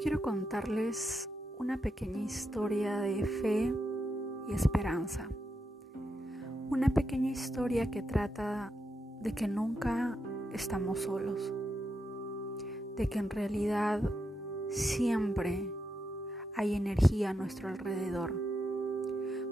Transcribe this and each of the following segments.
quiero contarles una pequeña historia de fe y esperanza. Una pequeña historia que trata de que nunca estamos solos, de que en realidad siempre hay energía a nuestro alrededor.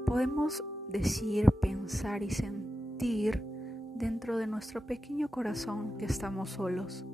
Podemos decir, pensar y sentir dentro de nuestro pequeño corazón que estamos solos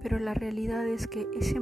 pero la realidad es que ese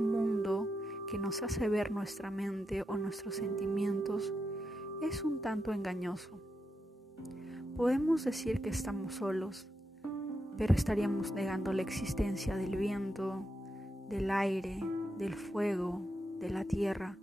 que nos hace ver nuestra mente o nuestros sentimientos es un tanto engañoso. Podemos decir que estamos solos, pero estaríamos negando la existencia del viento, del aire, del fuego, de la tierra,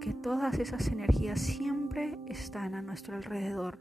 que todas esas energías siempre están a nuestro alrededor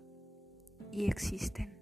y existen.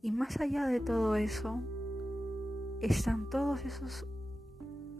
Y más allá de todo eso, están todos esos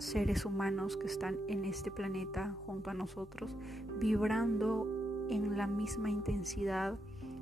seres humanos que están en este planeta junto a nosotros, vibrando en la misma intensidad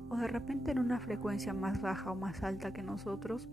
o de repente en una frecuencia más baja o más alta que nosotros,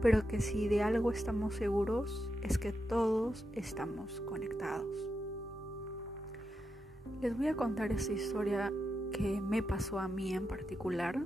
pero que si de algo estamos seguros es que todos estamos conectados. Les voy a contar esta historia que me pasó a mí en particular.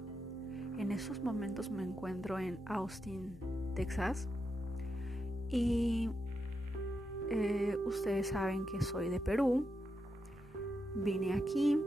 En esos momentos me encuentro en Austin, Texas y eh, ustedes saben que soy de Perú. Vine aquí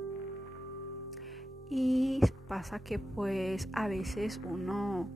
y pasa que pues a veces uno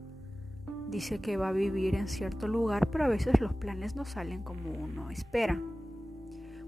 dice que va a vivir en cierto lugar, pero a veces los planes no salen como uno espera.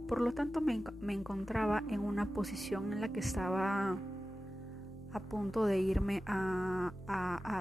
Por lo tanto me, me encontraba en una posición en la que estaba a punto de irme a,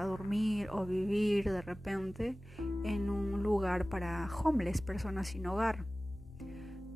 dormir o vivir de repente en un lugar para homeless, personas sin hogar.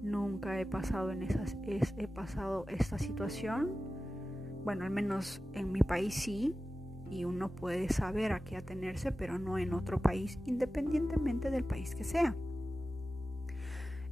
Nunca he pasado en esas, he pasado esta situación. Bueno, al menos en mi país sí, y uno puede saber a qué atenerse, pero no en otro país, independientemente del país que sea.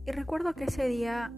Y recuerdo que ese día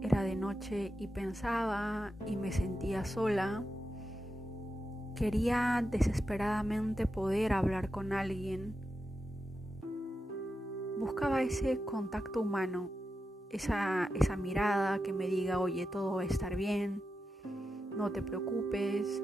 era de noche y pensaba y me sentía sola Quería desesperadamente poder hablar con alguien. Buscaba ese contacto humano, esa, esa mirada que me diga, oye, todo va a estar bien, no te preocupes,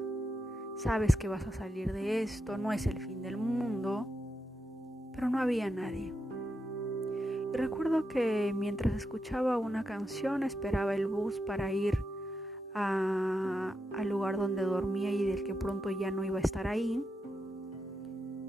sabes que vas a salir de esto, no es el fin del mundo, pero no había nadie. Y recuerdo que mientras escuchaba una canción esperaba el bus para ir al lugar donde dormía y del que pronto ya no iba a estar ahí.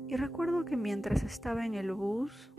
Y recuerdo que mientras estaba en el bus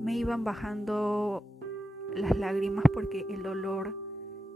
me iban bajando las lágrimas porque el dolor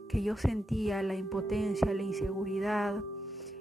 que yo sentía, la impotencia, la inseguridad,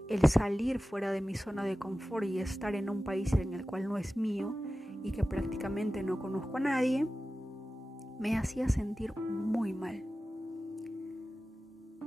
el salir fuera de mi zona de confort y estar en un país en el cual no es mío y que prácticamente no conozco a nadie, me hacía sentir muy mal.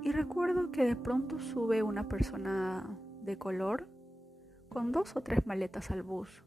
Y recuerdo que de pronto sube una persona de color con dos o tres maletas al bus.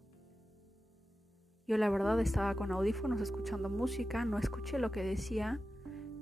Yo la verdad estaba con audífonos escuchando música, no escuché lo que decía,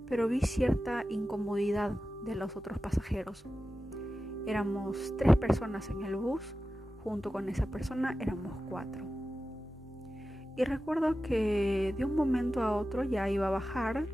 pero vi cierta incomodidad de los otros pasajeros. Éramos tres personas en el bus, junto con esa persona éramos cuatro. Y recuerdo que de un momento a otro ya iba a bajar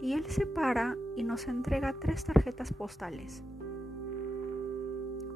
y él se para y nos entrega tres tarjetas postales,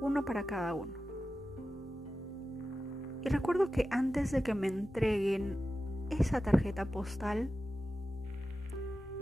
uno para cada uno. Y recuerdo que antes de que me entreguen esa tarjeta postal,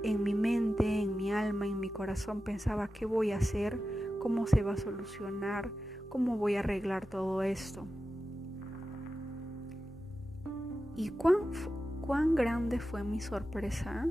en mi mente, en mi alma, en mi corazón pensaba qué voy a hacer, cómo se va a solucionar, cómo voy a arreglar todo esto. Y cuán, cuán grande fue mi sorpresa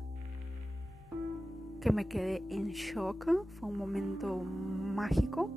que me quedé en shock. Fue un momento mágico,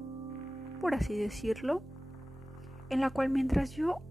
por así decirlo, en la cual mientras yo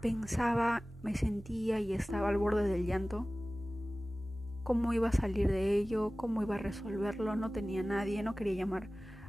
pensaba, me sentía y estaba al borde del llanto, cómo iba a salir de ello, cómo iba a resolverlo, no tenía nadie, no quería llamar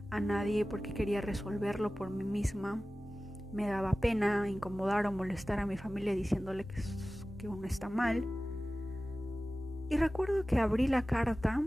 a nadie porque quería resolverlo por mí misma. Me daba pena incomodar o molestar a mi familia diciéndole que, que uno está mal. Y recuerdo que abrí la carta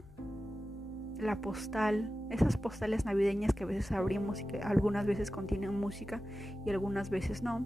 la postal, esas postales navideñas que a veces abrimos y que algunas veces contienen música y algunas veces no.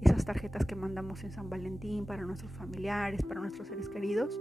Esas tarjetas que mandamos en San Valentín para nuestros familiares, para nuestros seres queridos.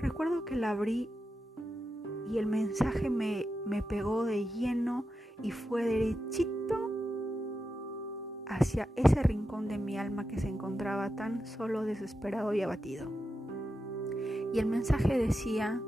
Recuerdo que la abrí y el mensaje me, me pegó de lleno y fue derechito hacia ese rincón de mi alma que se encontraba tan solo, desesperado y abatido. Y el mensaje decía,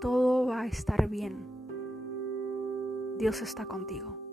todo va a estar bien, Dios está contigo.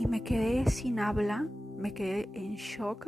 Y me quedé sin habla, me quedé en shock.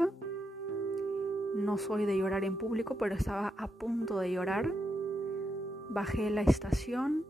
No soy de llorar en público, pero estaba a punto de llorar bajé la estación,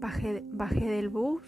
bajé, bajé del bus,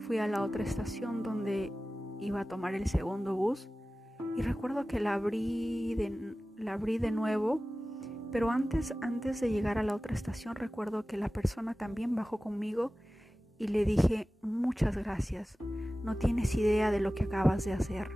fui a la otra estación donde iba a tomar el segundo bus y recuerdo que la abrí de, la abrí de nuevo, pero antes, antes de llegar a la otra estación recuerdo que la persona también bajó conmigo y le dije muchas gracias, no tienes idea de lo que acabas de hacer.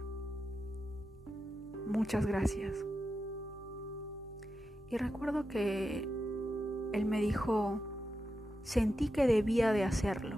Muchas gracias. Y recuerdo que él me dijo, sentí que debía de hacerlo.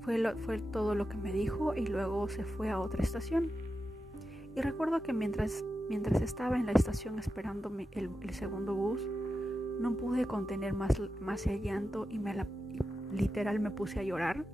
Fue, fue todo lo que me dijo y luego se fue a otra estación. Y recuerdo que mientras, mientras estaba en la estación esperando el, el, segundo bus, no pude contener más, más el llanto y me la, literal me puse a llorar.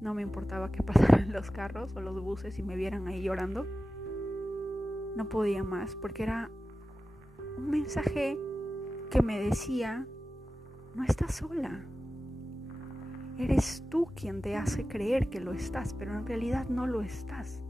No me importaba que pasaran los carros o los buses y me vieran ahí llorando. No podía más porque era un mensaje que me decía, no estás sola. Eres tú quien te hace creer que lo estás, pero en realidad no lo estás.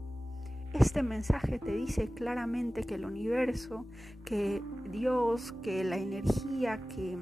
Este mensaje te dice claramente que el universo, que Dios, que la energía que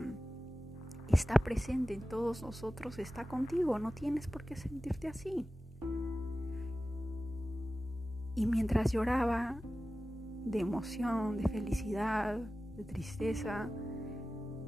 está presente en todos nosotros está contigo. No tienes por qué sentirte así. Y mientras lloraba, de emoción, de felicidad, de tristeza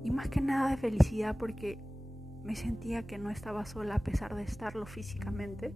y más que nada de felicidad porque me sentía que no estaba sola a pesar de estarlo físicamente.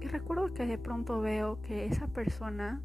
Y recuerdo que de pronto veo que esa persona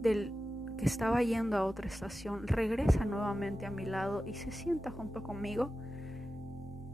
del que estaba yendo a otra estación regresa nuevamente a mi lado y se sienta junto conmigo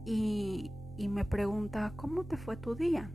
y, y me pregunta, ¿cómo te fue tu día?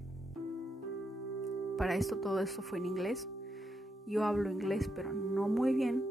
Para esto todo esto fue en inglés. Yo hablo inglés, pero no muy bien.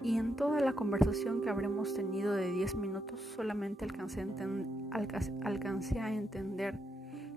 Y en toda la conversación que habremos tenido de 10 minutos, solamente alcancé a, alcancé a entender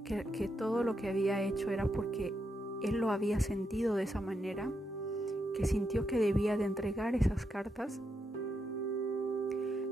que, que todo lo que había hecho era porque él lo había sentido de esa manera, que sintió que debía de entregar esas cartas,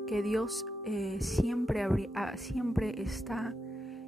que Dios eh, siempre, ah, siempre está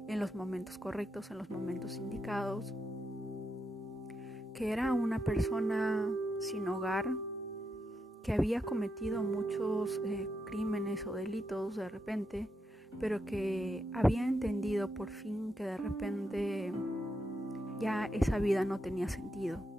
en los momentos correctos, en los momentos indicados, que era una persona sin hogar, que había cometido muchos eh, crímenes o delitos de repente, pero que había entendido por fin que de repente ya esa vida no tenía sentido.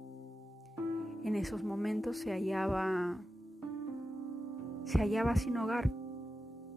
En esos momentos se hallaba se hallaba sin hogar,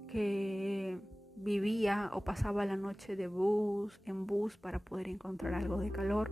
que vivía o pasaba la noche de bus en bus para poder encontrar algo de calor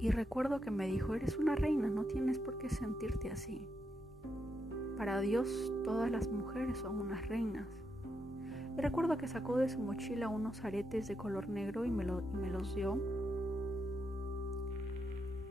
y recuerdo que me dijo, eres una reina, no tienes por qué sentirte así. Para Dios todas las mujeres son unas reinas. Y recuerdo que sacó de su mochila unos aretes de color negro y me, me los dio.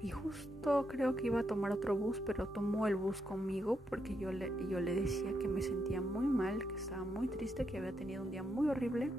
Y justo creo que iba a tomar otro bus, pero tomó el bus conmigo porque yo le, yo le decía que me sentía muy mal, que estaba muy triste, que había tenido un día muy horrible.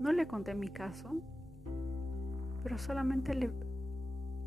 No le conté mi caso, pero solamente le,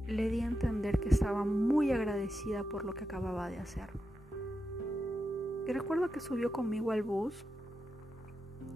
le di a entender que estaba muy agradecida por lo que acababa de hacer. Y recuerdo que subió conmigo al bus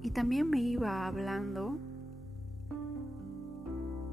y también me iba hablando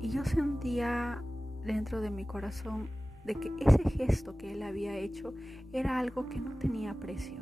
y yo sentía dentro de mi corazón de que ese gesto que él había hecho era algo que no tenía precio.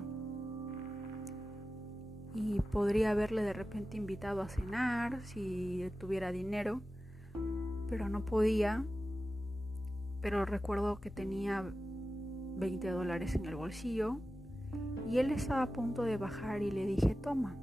Y podría haberle de repente invitado a cenar si tuviera dinero, pero no podía pero recuerdo que tenía 20 dólares en el bolsillo y él estaba a punto de bajar y le dije, toma,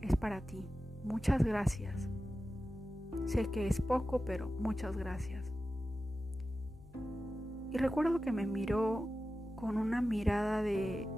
es para ti, muchas gracias. Sé que es poco, pero muchas gracias. Y recuerdo que me miró con una mirada de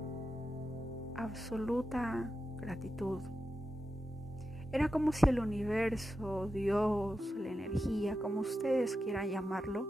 absoluta gratitud. Era como si el universo, Dios, la energía, como ustedes quieran llamarlo,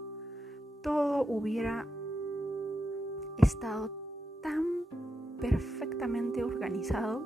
todo hubiera estado tan perfectamente organizado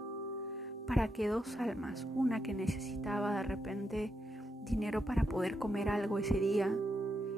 para que dos almas, una que necesitaba de repente dinero para poder comer algo ese día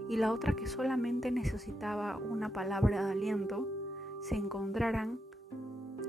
y la otra que solamente necesitaba una palabra de aliento, se encontraran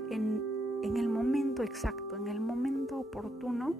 en, en el momento exacto, en el momento oportuno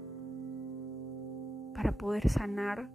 para poder sanar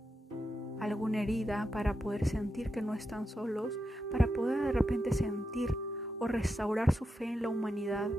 alguna herida, para poder sentir que no están solos, para poder de repente sentir o restaurar su fe en la humanidad,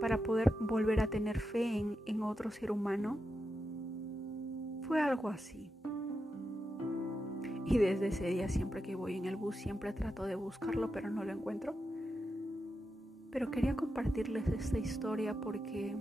para poder volver a tener fe en, en otro ser humano. Fue algo así. Y desde ese día, siempre que voy en el bus, siempre trato de buscarlo, pero no lo encuentro. Pero quería compartirles esta historia porque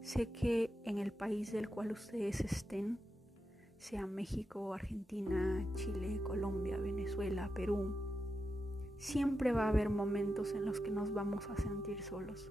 sé que en el país del cual ustedes estén, sea México, Argentina, Chile, Colombia, Venezuela, Perú, siempre va a haber momentos en los que nos vamos a sentir solos.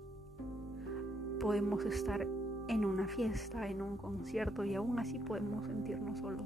Podemos estar en una fiesta, en un concierto y aún así podemos sentirnos solos.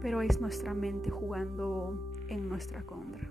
Pero es nuestra mente jugando en nuestra contra.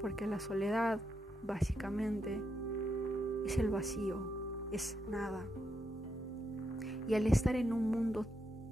Porque la soledad, básicamente, es el vacío, es nada, y al estar en un mundo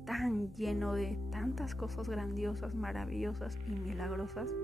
tan lleno de tantas cosas grandiosas, maravillosas y milagrosas,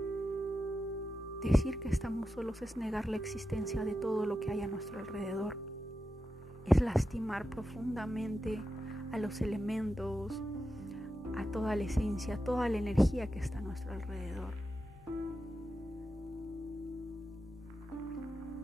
decir que estamos solos es negar la existencia de todo lo que hay a nuestro alrededor. Es lastimar profundamente a los elementos, a toda la esencia, a toda la energía que está a nuestro alrededor.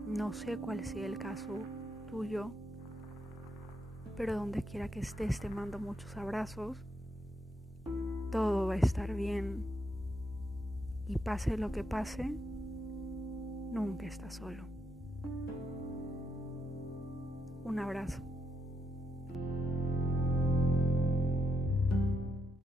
No sé cuál sea el caso tuyo, pero donde quiera que estés te mando muchos abrazos. Todo va a estar bien y pase lo que pase, nunca estás solo. Un abrazo.